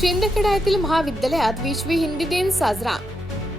शिंदखेडा येथील महाविद्यालयात विश्वी हिंदी दिन साजरा.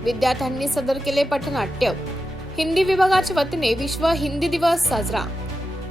विद्यार्थ्यांनी सदर केले पथनाट्य हिंदी विभागाच्या वतीने विश्व हिंदी दिवस साजरा.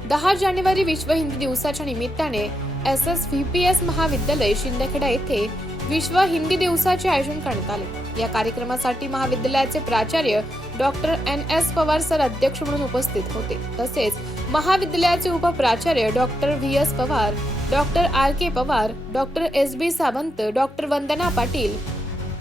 दहा जानेवारी विश्व हिंदी दिवसाच्या निमित्ताने S S V P S महाविद्यालय शिंदखेडा येथे विश्व हिंदी दिवसाचे आयोजन करण्यात आले. या कार्यक्रमासाठी महाविद्यालयाचे प्राचार्य doctor N S Pawar sir अध्यक्ष म्हणून उपस्थित होते. तसेच महाविद्यालयाचे उपप्राचार्य doctor V S Pawar doctor R K Pawar doctor S B Sawant doctor Vandana Patil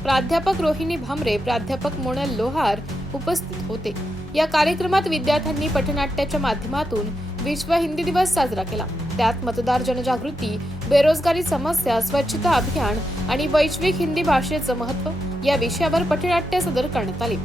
प्राध्यापक रोहिणी भामरे प्राध्यापक मोनल लोहार उपस्थित होते. या कार्यक्रमात विद्यार्थ्यांनी पथनाट्याच्या माध्यमातून विश्व हिंदी दिवस साजरा केला. त्यात मतदार जनजागृती बेरोजगारी समस्या स्वच्छता अभियान आणि वैश्विक हिंदी भाषेचं महत्त्व या विषयावर पथनाट्य सादर करण्यात आले.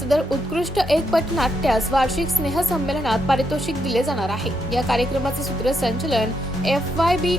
सदर उत्कृष्ट एक पथनाट्यास वार्षिक स्नेह संमेलनात पारितोषिक दिले जाणार आहे. या कार्यक्रमाचे सूत्रसंचलन एफ वाय बी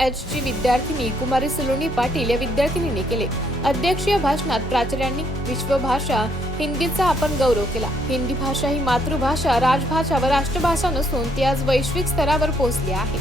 एच ची विद्यार्थिनी कुमारी सलोनी पाटील या विद्यार्थिनीने केले. अध्यक्षीय भाषणात प्राचार्यांनी विश्वभाषा हिंदीचा आपण गौरव केला. हिंदी भाषा ही मातृभाषा राजभाषा व राष्ट्रभाषा नसून ती आज वैश्विक स्तरावर पोहोचली आहे.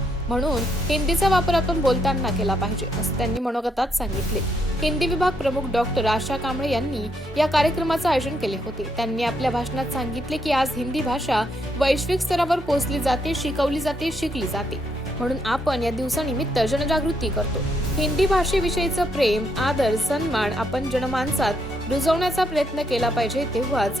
म्हणून हिंदीचा वापर आपण बोलताना केला पाहिजे असं त्यांनी मनोगतात सांगितले. हिंदी विभाग प्रमुख डॉक्टर आशा कांबळे यांनी या कार्यक्रमाचं आयोजन केले होते. त्यांनी आपल्या भाषणात सांगितले की आज हिंदी भाषा वैश्विक स्तरावर पोहोचली जाते शिकवली जाते शिकली जाते. म्हणून आपण या दिवसानिमित्त जनजागृती करतो. हिंदी भाषेविषयीचं प्रेम आदर सन्मान आपण जनमानसात रुजवण्याचा प्रयत्न केला पाहिजे तेव्हाच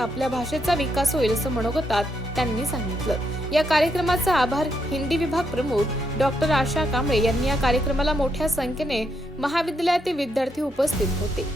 आपल्या भाषेचा विकास होईल असं मनोगतात त्यांनी सांगितलं. या कार्यक्रमाचा आभार हिंदी विभाग प्रमुख डॉक्टर आशा कांबळे यांनी या कार्यक्रमाला मोठ्या संख्येने महाविद्यालयातील विद्यार्थी उपस्थित होते.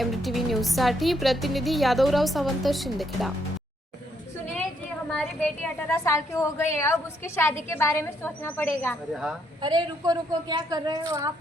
एमटीव्ही न्यूजसाठी प्रतिनिधी यादवराव सावंत शिंदखेडा. सुनिए जी हमारी बेटी अठारह साल की हो गई है अब उसकी शादी के बारे में सोचना पड़ेगा। अरे हाँ। अरे रुको रुको क्या कर रहे हो आप?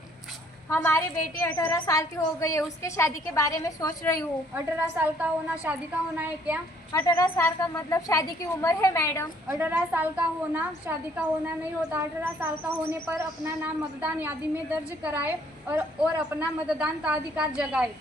हमारी बेटी अठारह साल की हो गई है, उसके शादी के बारे में सोच रही हूँ। अठारह साल का होना, शादी का होना है क्या? अठारह साल का मतलब शादी की उम्र है, मैडम। अठारह साल का होना, शादी का होना नहीं होता। अठारह साल का होने पर अपना नाम मतदान यादी में दर्ज कराए और और अपना मतदान का अधिकार जगाए।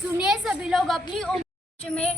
सुनिए सभी लोग, अपनी उम्र में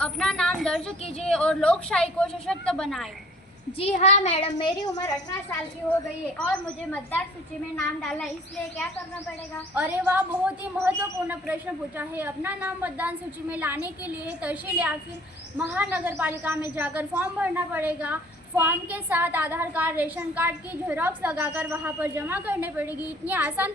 अपना नाम दर्ज कीजिए और लोकशाही को सशक्त बनाएँ। जी हाँ मैडम, मेरी उम्र अठारह साल की हो गई है और मुझे मतदार सूची में नाम डालना इसलिए क्या करना पड़ेगा? अरे वाह, बहुत ही महत्वपूर्ण प्रश्न पूछा है। अपना नाम मतदान सूची में लाने के लिए तहसील या फिर महानगर पालिका में जाकर फॉर्म भरना पड़ेगा। फॉर्म के साथ आधार कार्ड, रेशन कार्ड की झेरॉक्स लगाकर वहाँ पर जमा करनी पड़ेगी। इतनी आसान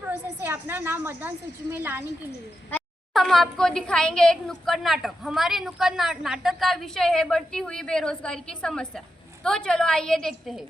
प्रोसेस है अपना नाम मतदान सूची में लाने के लिए। हम आपको दिखाएँगे एक नुक्कड़ नाटक। हमारे नुक्कड़ नाटक का विषय है, बढ़ती हुई बेरोजगारी की समस्या। तो चलो आइए देखते हैं।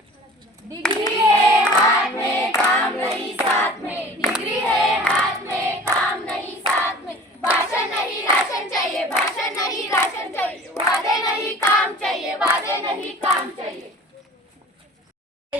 डिग्री है हाथ में, काम नहीं साथ में। डिग्री है हाथ में, काम नहीं साथ में। भाषण नहीं, राशन चाहिए, भाषण नहीं, राशन चाहिए। वादे नहीं, काम चाहिए, वादे नहीं, काम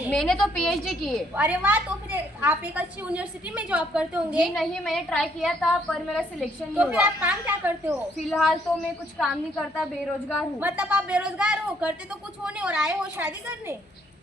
मैंने तो पीएचडी की है। अरे वाह तो फिर आप एक अच्छी यूनिवर्सिटी में जॉब करते होंगे। जी नहीं मैंने ट्राई किया था पर मेरा सिलेक्शन नहीं तो फिर हुआ। आप काम क्या करते हो? फ़िलहाल तो मैं कुछ काम नहीं करता बेरोजगार हूँ। मतलब आप बेरोजगार हो करते तो कुछ होने और आए हो शादी करने?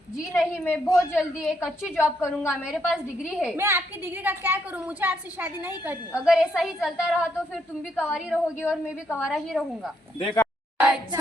जी नहीं मैं बहुत जल्दी एक अच्छी जॉब करूँगा मेरे पास डिग्री है। मैं आपकी डिग्री का क्या करूँ? मुझे आपसे शादी नहीं करनी। अगर ऐसा ही चलता रहा तो फिर तुम भी कवारी रहोगी और मैं भी कवारा ही रहूँगा। देखा। इस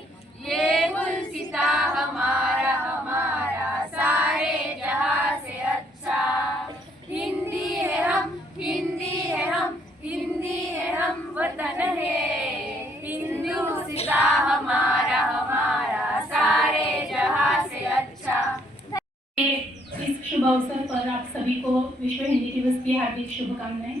शुभ अवसर पर आप सभी को विश्व हिंदी दिवस की हार्दिक शुभकामनाएँ।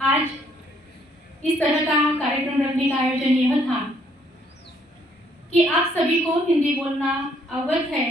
आज इस तरह का कार्यक्रम रखने का आयोजन यह था कि आप सभी को हिंदी बोलना अवगत है,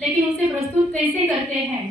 लेकिन उसे प्रस्तुत कैसे करते हैं,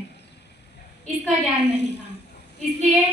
इसका ज्ञान नहीं था। इसलिए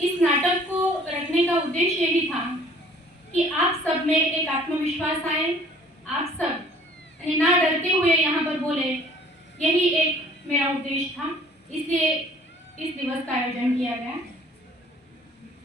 इस नाटक को रखने का उद्देश्य यही था कि आप सब में एक आत्मविश्वास आए, आप सब ना डरते हुए यही एक मेरा उद्देश्य था। इसलिए इस दिवस का आयोजन किया गया।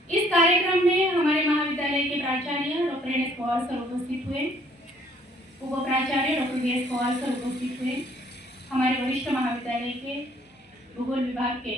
इस कार्यक्रम में हमारे महाविद्यालय के प्राचार्य doctor N S Pawar sir उपस्थित हुए। उप प्राचार्य doctor V S Pawar sir उपस्थित हुए। हमारे वरिष्ठ महाविद्यालय के भूगोल विभाग के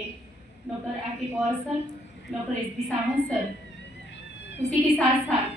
doctor R K Pawar sir, doctor S P Sawant sir. उसी के साथ साथ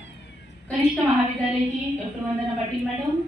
कनिष्ठ महाविद्यालय की डॉक्टर वंदना पाटिल मैडम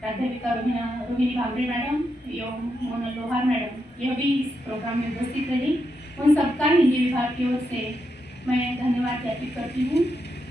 प्राध्यापिका रोहिणा रोहिणी भांबरे मैडम एवं मोना लोहार मैडम यह भी इस प्रोग्राम में उपस्थित रही उन सबका हिंदी विभाग की ओर से मैं धन्यवाद ज्ञापित करती हूँ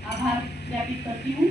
आभार ज्ञापित करती हूँ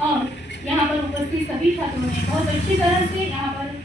और यहाँ पर उपस्थित सभी छात्रों ने बहुत अच्छी तरह से यहाँ पर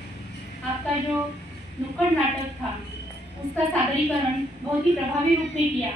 आपका जो नुक्कड़ नाटक था उसका सादरीकरण बहुत ही प्रभावी रूप में किया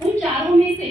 उन चारों में से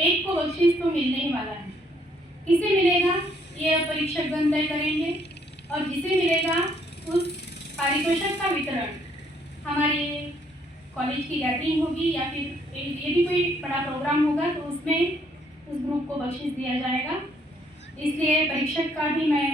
एक को बख्शीश तो मिलने ही वाला है किसे मिलेगा ये परीक्षक गण तय करेंगे और जिसे मिलेगा उस पारितोषक का वितरण। हमारे कॉलेज की गैदरिंग होगी या फिर यदि कोई बड़ा प्रोग्राम होगा तो उसमें उस ग्रुप को बख्शिश दिया जाएगा। इसलिए परीक्षक का भी मैं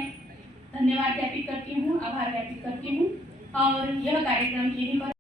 धन्यवाद ज्ञापित करती हूँ आभार ज्ञापित करती हूँ और यह कार्यक्रम यही पर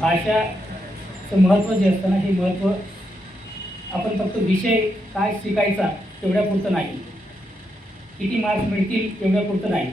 भाषाचं महत्त्व जे असतं ना हे महत्त्व आपण फक्त विषय काय शिकायचा तेवढ्यापुरतं नाही. किती मार्क्स मिळतील एवढ्यापुरतं नाही.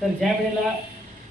तर ज्या वेळेला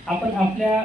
आपण आपल्या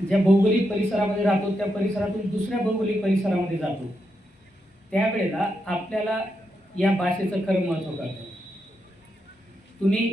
ज्या भौगोलिक परिसरामध्ये राहतो त्या परिसरातून दुसऱ्या भौगोलिक परिसरामध्ये जातो त्यावेळेला आपल्याला या भाषेचं खरं महत्त्व कळतं. तुम्ही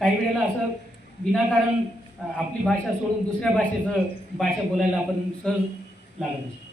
काही वेळेला असं विनाकारण आपली भाषा सोडून दुसऱ्या भाषेचं भाषा बोलायला आपण सहज लागत असतो.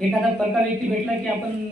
एखादा प्रकार व्यक्ती भेटला की आपण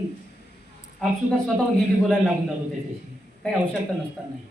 आपसुद्धा स्वतःहून हिंदी बोलायला लागून जातो त्याच्याशी. काही आवश्यकता नसतानाही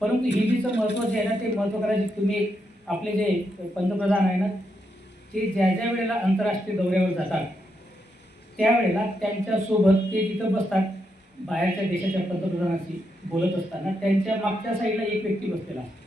परंतु हिंदीचं महत्त्व जे आहे ना ते महत्त्व करायचे तुम्ही आपले जे पंतप्रधान आहे ना ते ज्या ज्या वेळेला आंतरराष्ट्रीय दौऱ्यावर जातात त्यावेळेला त्यांच्यासोबत ते तिथं बसतात बाहेरच्या देशाच्या पंतप्रधानाशी बोलत असताना त्यांच्या मागच्या साईडला एक व्यक्ती बसलेला असतो.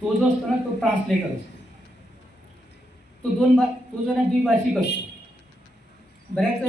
तो जो असतो ना तो ट्रान्सलेटर असतो. तो दोन भा तो जरा द्विभाषिक असतो. बऱ्याच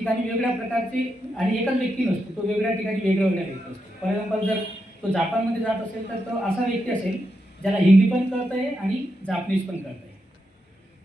ठिकाणी वेगळ्या प्रकारचे आणि एकच व्यक्ती नसतो तो वेगळ्या ठिकाणी वेगळ्या वेगळ्या व्यक्ती असतो. फॉर एक्झाम्पल जर तो जापानमध्ये जात असेल तर तो असा व्यक्ती असेल ज्याला हिंदी पण कळतं आहे आणि जापनीज पण कळतं आहे.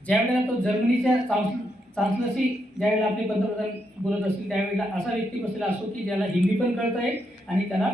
ज्यावेळेला तो जर्मनीच्या चान्स चान्सलरशी ज्यावेळेला आपले पंतप्रधान बोलत असतील त्यावेळेला असा व्यक्ती बसलेला असतो की ज्याला हिंदी पण कळतं आहे आणि त्याला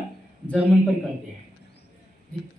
जर्मन पण कळते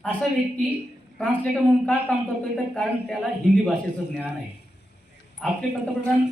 असा व्यक्ती ट्रान्सलेटर म्हणून का काम करतोय? तर कारण त्याला हिंदी भाषेचं ज्ञान आहे. आपले पंतप्रधान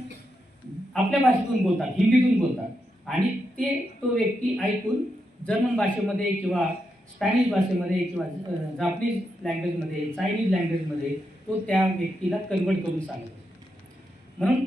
आपल्या भाषेतून बोलतात हिंदीतून बोलतात. आणि ते तो व्यक्ती ऐकून जर्मन भाषेमध्ये किंवा स्पॅनिश भाषेमध्ये किंवा जापनीज लँग्वेजमध्ये चायनीज लँग्वेजमध्ये तो त्या व्यक्तीला कन्वर्ट करून सांगतो. म्हणून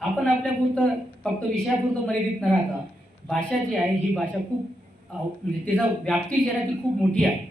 आपण आपल्यापुरतं फक्त विषयापुरतं मर्यादित न राहता भाषा जी आहे ही भाषा खूप म्हणजे त्याचा व्याप्ती जी आहे ती खूप मोठी आहे.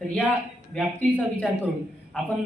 तर या व्याप्तीचा विचार करून आपण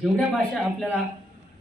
जेवढ्या भाषा आपल्याला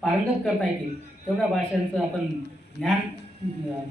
पारंगत करता येतील तेवढ्या भाषांचं आपण ज्ञान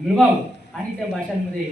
मिळवावं. आणि त्या भाषांमध्ये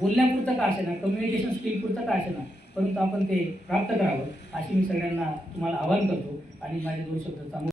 बोलण्यापुरतं का असेना कम्युनिकेशन स्किलपुरतं का असेना परंतु आपण ते प्राप्त करावं अशी मी सगळ्यांना तुम्हाला आवाहन करतो. आणि माझे दोन शब्द चांगले